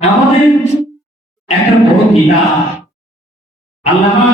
আমাদের একটা বড় কিতাব আল্লামা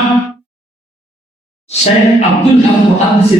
শেখ আব্দুল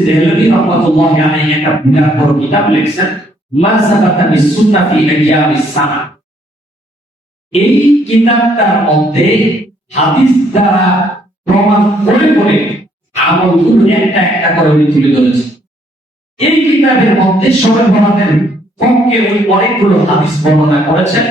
দেহলভী রাহমাতুল্লাহ একটা বিরাট বড় কিতাব লিখছেন বিসুন্নাহ ফি এই কিতাবটার মধ্যে হাদিস দ্বারা প্রমাণ করে করে আমলগুলো একটা একটা করে উনি তুলে ধরেছে। এই কিতাবের মধ্যে সবে বরাতের অনেকগুলো হাদিস বর্ণনা করেছেন।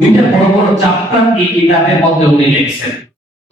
দুইটা বড় বড় চাপ্টার এই কিতাবের মধ্যে উনি লিখছেন।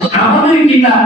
তো আমাদের কিতাব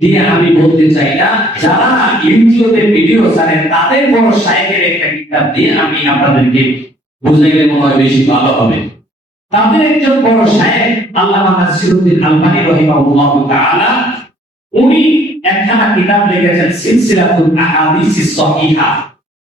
দিয়ে আমি বলতে চাই না, যারা ইউটিউবে ভিডিও ছাড়েন, তাদের বড় সাহেবের একটা কিতাব দিয়ে আমি আপনাদেরকে বুঝাইলে মনে হয় বেশি ভালো হবে। তাদের একজন বড় সাহেব, আল্লামা নাসিরুদ্দিন আলবানী রহিমাহুল্লাহ তাআলা, উনি একখানা কিতাব লিখেছেন সিলসিলাতুল আহাদিস সহিহা।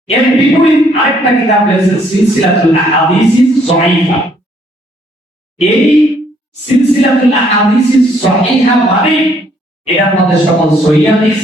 এর বিপরীত আরেকটা কিতাব লিখেছেন সিলসিলাতুল আহাদিস সহিহা। এই সহিহা মানে এটার মধ্যে সকল হাদিস।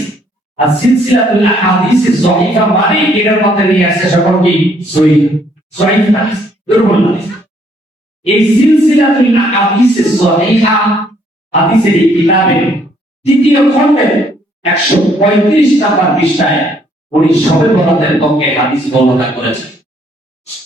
আর সহিহা মানে এটার মধ্যে নিয়ে আসছে সকল কি? হাদিস, দুর্বল হাদিস। এই সহিহা হাদিসের এই তৃতীয় খণ্ডের একশো পঁয়ত্রিশ নাম্বার পৃষ্ঠায় উনি সবে বরাতের পক্ষে হাদিস বর্ণনা করেছেন।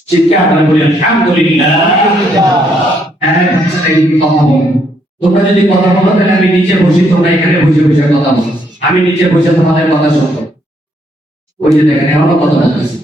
চিৎকার করে বলি আলহামদুলিল্লাহ। হ্যাঁ, কথা বলো। তোমরা যদি কথা বলো তাহলে আমি নিচে বসি তোমরা এখানে বসে বসে কথা বলো। আমি নিচে বসে তোমাদের কথা শুনব। ওই যে দেখেন এখনও কথা বলতেছি।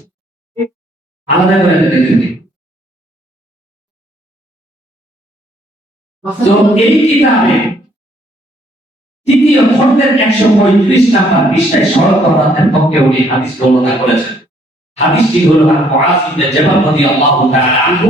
আলাদা করে দেখেন এই কিতাবে তৃতীয় খণ্ডের একশো পঁয়ত্রিশ নাম্বার পৃষ্ঠায় সড়ক করাতের পক্ষে উনি হাদিস বর্ণনা করেছেন। হাদিসটি হলো আর মুআজ ইবনে জাবাল তাআলা আনহু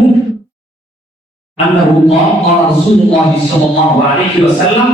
أنه قال قال رسول الله صلى الله عليه وسلم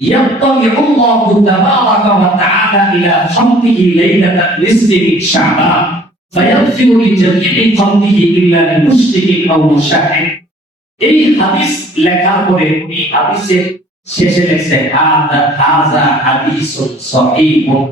يطلع الله تبارك وتعالى إلى خلقه ليلة النصف من شعبان فيغفر لجميع خلقه إلا لمشرك أو مشاهد এই হাদিস লেখার পরে উনি হাদিসের শেষে লিখছে হাদা হাজা হাদিসুন সহিহুন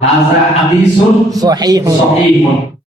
হাজা হাদিসুন সহিহুন সহিহুন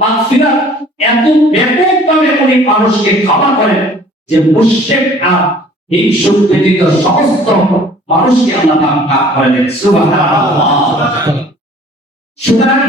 মাগফিরাত এত ব্যাপকভাবে উনি মানুষকে ক্ষমা করেন যে মুশরিক আর এই ব্যতীত সমস্ত মানুষকে আল্লাহ পাক মাফ করে দেন। সুবহানাল্লাহ। সুতরাং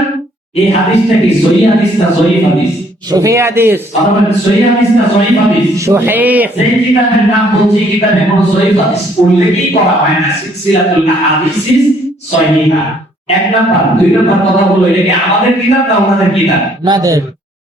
এই হাদিসটা কি সহি হাদিস না হাদিস? সহি হাদিস। কথা বলেন হাদিস না জয়ীফ হাদিস? সহিহ সেই কিতাবের নাম বলছি কিতাবে কোনো জয়ীফ হাদিস উল্লেখই করা হয় না। সিলসিলাতুল আহাদিস সহিহা এক নাম্বার দুই নাম্বার কথা হলো এটা কি আমাদের কিতাব না ওনাদের কিতাব? আমাদের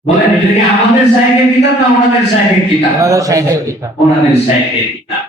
বলেন এটা কি আমাদের সাহেবের কিতাব না ওনাদের সাহেবের কিতাব? সাহেবের কিতাব। ওনাদের সাহেবের কিতাব।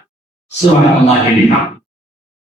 সুবহানাল্লাহ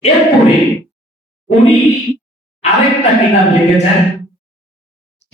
এরপরে উনি আরেকটা কিতাব লিখেছেন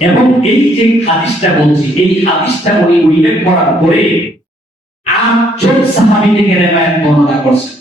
এবং এই যে হাদিসটা বলছি এই হাদিসটা উনি উল্লেখ করার পরে আটজন সাহাবী থেকে রেবায়াত বর্ণনা করছেন।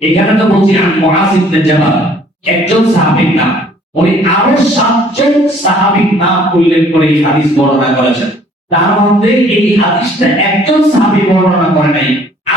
এখানে তো বলছি আমি ইবনে জাবাল। একজন সাহাবীর নাম। উনি আরও সাতজন সাহাবীর নাম উল্লেখ করে এই হাদিস বর্ণনা করেছেন। তার মধ্যে এই হাদিসটা একজন সাহাবী বর্ণনা করে নাই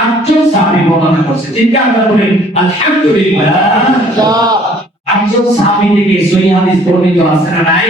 আটজন সাহাবী বর্ণনা করছে। বলেন আলহামদুলিল্লাহ। আটজন সাহাবী থেকে সহি হাদিস বর্ণিত আছে না নাই?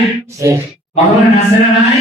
বলেন আছে না নাই?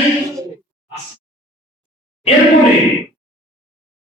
এরপরে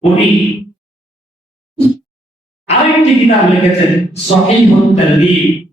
উনি আরেকটি কিতাব লিখেছেন সহিহুত তারগীব।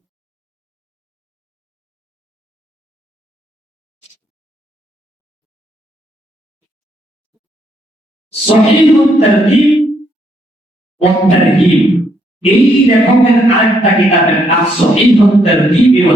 এই লেখকের আরেকটা কিতাবের নাম সহিহুত তারগীব ও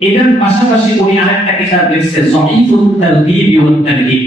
এটার পাশাপাশি উনি আরেকটা কিতাব লিখছে সহিহুত তারগীব ও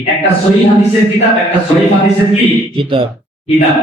একটা হাদিসের কিতাব একটা সহিহ হাদিসের কি? কিতাব। কিতাব।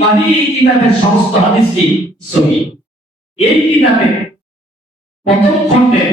মানে এই কিতাবের সমস্ত হাদিস কি? এই কিতাবে প্রথম খণ্ডে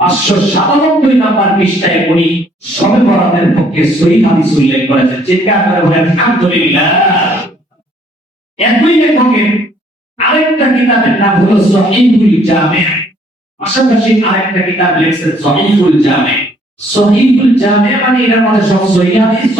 পাঁচশো সাতানব্বই নাম্বার পৃষ্ঠায় উনি সবে বরাতের পক্ষে সহি হাদিস উল্লেখ করেছেন। আলহামদুলিল্লাহ। একই লেখকের আরেকটা কিতাবের নাম হলো জামে। পাশাপাশি আরেকটা কিতাব লিখছেন জামে। জামে মানে এটার মধ্যে সব সহি হাদিস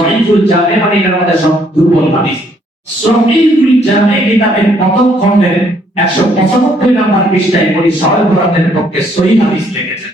জামে মানে এটার মধ্যে সব দুর্বল হাদিস। সহিহুল জামে কিতাবের প্রথম খণ্ডের একশো পঁচানব্বই নম্বর পৃষ্ঠায় উনি সরল বরাতের পক্ষে সহি হাদিস লিখেছেন।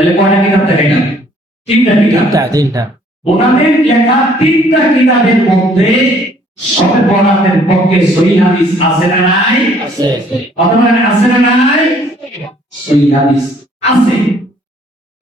তাহলে কয়টা কিতাব দেখে গেল তিনটা কিতাব। তিনটা ওনাদের লেখা তিনটা কিতাবের মধ্যে সবে বরাতের পক্ষে সহি হাদিস আছে না নাই? আছে বলেন আছে না নাই? সহি হাদিস আছে।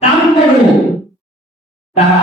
তারপরেও তারা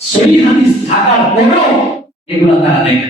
সহি হাদিস থাকার পরেও এগুলো তারা দেখে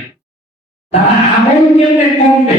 তারা আমল কেমনে করবে?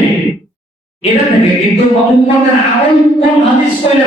এটা থেকে কিন্তু উম্মতের আমল কোন হাদিস কইলে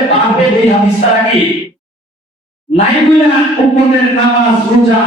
এই হাদিস তারা কি নাই উম্মতের নামাজ রোজা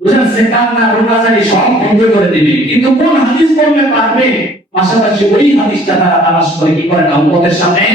রোজা সেকাত না রোজা জানি সব বন্ধ করে দিবে। কিন্তু কোন হাদিস পড়লে পারবে পাশাপাশি ওই হাদিসটা তারা তালাশ করে কি করে না? উম্মতের সামনে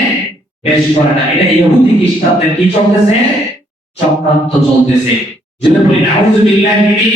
পেশ করে না। এটা ইহুদি খ্রিস্টানদের কি চলতেছে? চক্রান্ত চলতেছে। যদি বলি নাউজুবিল্লাহি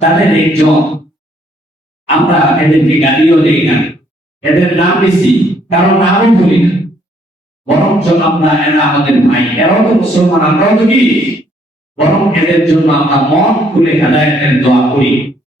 তাদের একজন আমরা এদেরকে গালিও দিই না। এদের নাম বেশি, কারণ নামও বলি না। বরঞ্চ আমরা এরা আমাদের ভাই। এরাও তো মুসলমান, আমরাও তো কি? বরং এদের জন্য আমরা মন খুলে হেদায়তের দোয়া করি।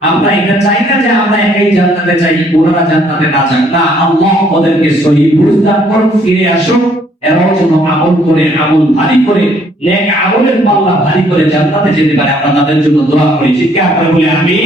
আমরা এটা চাই না যে আমরা একাই জান্নাতে চাই ওনারা জান্নাতে না যাক। না, আল্লাহ ওদেরকে সহি বুঝদান করুন ফিরে আসুক। এরাও যেন আমল করে, আমল ভারী করে, নেক আমলের পাল্লা ভারী করে জান্নাতে যেতে পারে। আমরা তাদের জন্য দোয়া করি। চিৎকার করে বলে আমি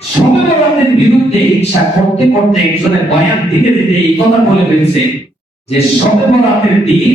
সমাজবাদের বিরুদ্ধে হিংসা করতে করতে একজনের বয়ান দিতে দিতে এই কথা বলে ফেলছে যে বরাতের দিন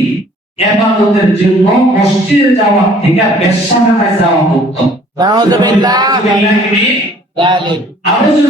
এবাদতের জন্য মসজিদে যাওয়া থেকে বেশ্যাখানায় যাওয়া উত্তম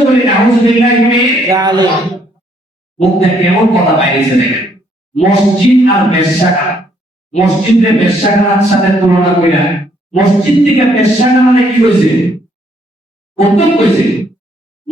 বলি মুখ থেকে কেমন কথা বাইরেছে দেখেন। মসজিদ আর বেশ্যাখানা মসজিদে বেশ্যাখানার সাথে তুলনা কইরা মসজিদ থেকে বেশ্যাখানারে কি উত্তম কইছে।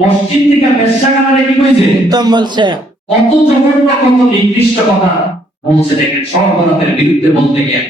মসজিদ থেকে বেশ্যাখানারে কি কইছে? উত্তম বলছে। কত জঘন্য কত নিকৃষ্ট কথা বলছে দেখেন সর্বনাথের বিরুদ্ধে বলতে গিয়ে।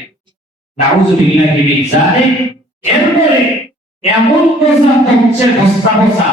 নাউজুবিল্লাহি মিন যালিক এরপরে এমন প্রস্তাব হচ্ছে বসা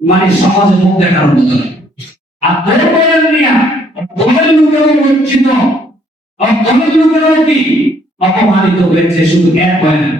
মানে সমাজে মুখ দেখার মতো না। আর তোর বলেন মিয়া তোদের লোকেরও বঞ্চিত। আর তোদের লোকেরও কি? অপমানিত হয়েছে শুধু এক বয়ানের কারণে।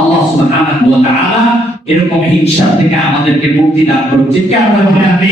আল্লাহ সুবহানাহু ওয়া তাআলা এরকম হিংসা থেকে আমাদেরকে মুক্তি দান করুন। চিৎকার করে বলে? আমি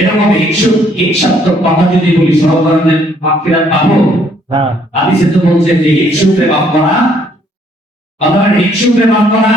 এরকম হিংসু হিংসাত্মক কথা যদি বলি সব ধরনের মাগফিরাত পাবো? না। হাদিসে তো বলছে যে হিংসুকে মাফ করা অথবা হিংসুকে মাফ করা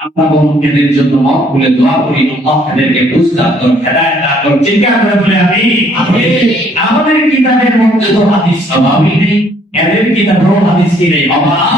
আমরা এদের জন্য মত খুলে দোয়া করি আল্লাহ এদেরকে বুঝদার কর হেদায়েত দান কর। চিৎকার করে বলে? আমি আমাদের কিতাবের মধ্যে তো হাদিস অভাবই নেই এদের কিতাবেও হাদিস কি নেই? অভাব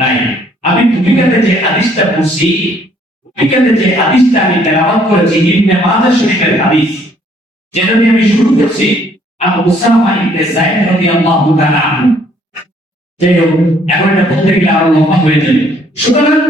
নাই। আমি ভূমিকাতে যে হাদিসটা পড়ছি ভূমিকাতে যে হাদিসটা আমি তেলাওয়াত করেছি, ইবনে শরীফের হাদিস, যেটা আমি শুরু করছি, আবু উসামা ইবনে রাদিয়াল্লাহু তাআলা আনহু। যাই হোক, এখন এটা বলতে গেলে আরও লম্বা হয়ে যাবে। সুতরাং,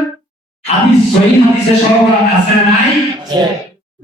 হাদিস সহি হাদিসে সরবরাহ আছে না নাই?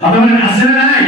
কথা বলেন আছে না নাই?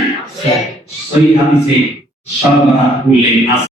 সহি হাদিসে সরবরাহ উল্লেখ আছে।